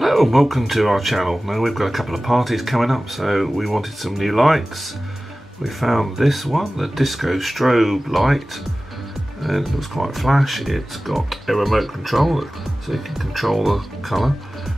Hello and welcome to our channel. Now we've got a couple of parties coming up so we wanted some new lights. We found this one, the Disco Strobe light and it looks quite flash. It's got a remote control so you can control the colour.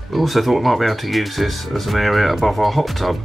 We also thought we might be able to use this as an area above our hot tub.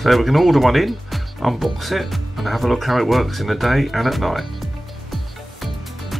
So we can order one in, unbox it and have a look how it works in the day and at night.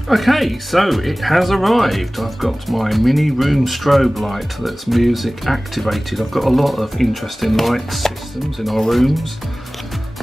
Okay, so it has arrived. I've got my mini room strobe light that's music activated. I've got a lot of interesting light systems in our rooms.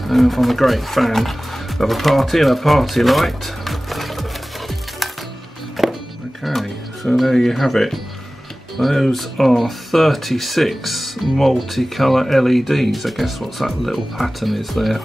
Um, I'm a great fan of a party and a party light. Okay, so there you have it. Those are 36 multicolour LEDs. I guess what's that little pattern is there.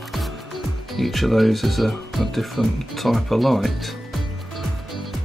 Each of those is a, a different type of light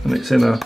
and it's in a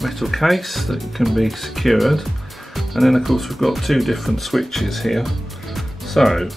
metal case that can be secured. And then of course we've got two different switches here. So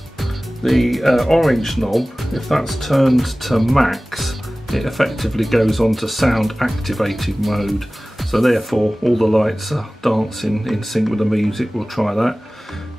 the uh, orange knob if that's turned to max it effectively goes on to sound activated mode. So therefore all the lights are dancing in sync with the music. We'll try that.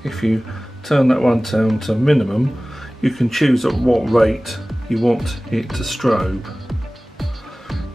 If you turn that one down to minimum you can choose at what rate you want it to strobe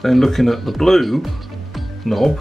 then looking at the blue knob,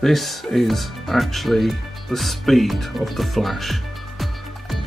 this is actually the speed of the flash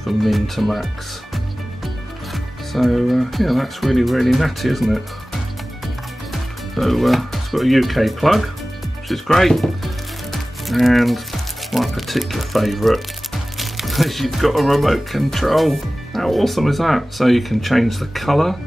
from min to max. So uh, yeah, that's really, really natty, isn't it? So uh, it's got a UK plug, which is great. And my particular favourite is you've got a remote control. How awesome is that? So you can change the colour,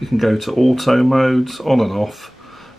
you can go to auto modes, on and off,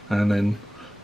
and then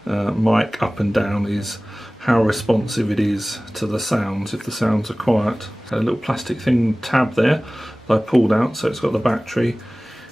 uh, mic up and down is how responsive it is to the sounds if the sounds are quiet. A little plastic thing tab there that I pulled out so it's got the battery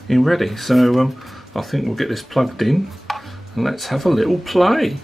in ready. So um, I think we'll get this plugged in and let's have a little play.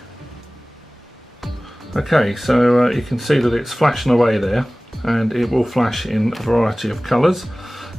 Okay so uh, you can see that it's flashing away there and it will flash in a variety of colours.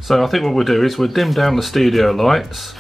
So I think what we'll do is we'll dim down the studio lights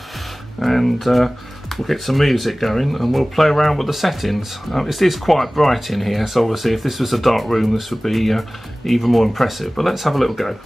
and uh, we'll get some music going and we'll play around with the settings. Um, it is quite bright in here so obviously if this was a dark room this would be uh, even more impressive but let's have a little go.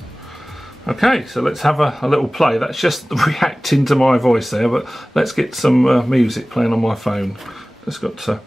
Okay so let's have a, a, little play that's just reacting to my voice there but let's get some uh, music playing on my phone. Just got to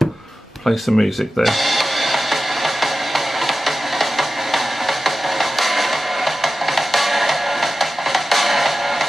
play some music there.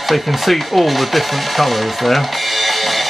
So you can see all the different colours there.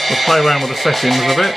We'll play around with the settings a bit.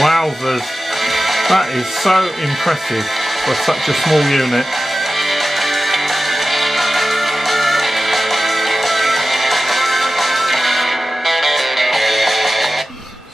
Wowzers. That is so impressive for such a small unit.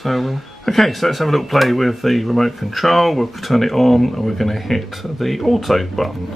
So, okay, so let's have a little play with the remote control. We'll turn it on and we're going to hit the auto button.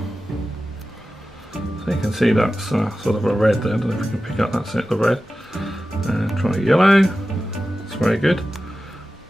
So you can see that's uh, sort of a red there. I don't know if you can pick up that's it, the red. And try yellow. It's very good.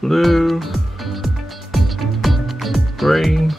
Blue green.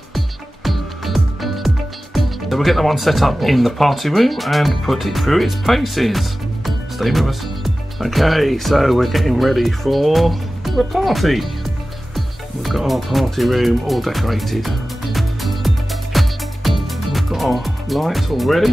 So we'll get that one set up in the party room and put it through its paces. Stay with us. Okay, so we're getting ready for the party. We've got our party room all decorated. We've got our lights all ready.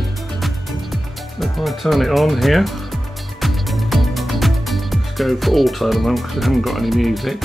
If I turn it on here, let's go for auto at the moment because we haven't got any music.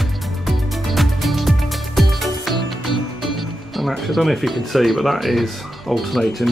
Actually I don't know if you can see but that is alternating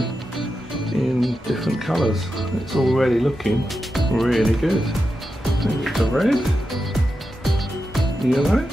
in different colours. It's already looking really good. It's a red? Yellow?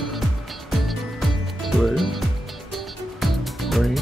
Blue? Green?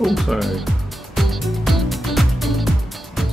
Also.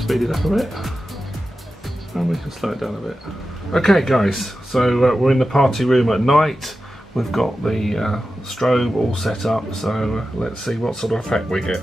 Speed it up a bit. And we can slow it down a bit. Okay guys. So uh, we're in the party room at night We've got the uh, strobe all set up, so uh, let's see what sort of effect we get.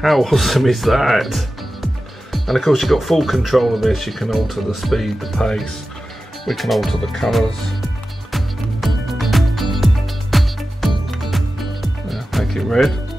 How awesome is that? And of course you've got full control of this, you can alter the speed, the pace, we can alter the colours. Yeah, make it red.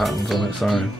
Patterns on its own.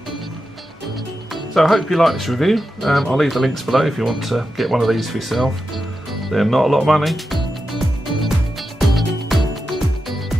So I hope you like this review. Um, I'll leave the links below if you want to get one of these for yourself. They're not a lot of money.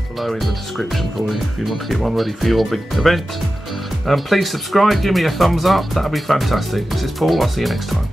Below in the description for you if you want to get one ready for your big event. Um, please subscribe, give me a thumbs up, that would be fantastic. This is Paul, I'll see you next time.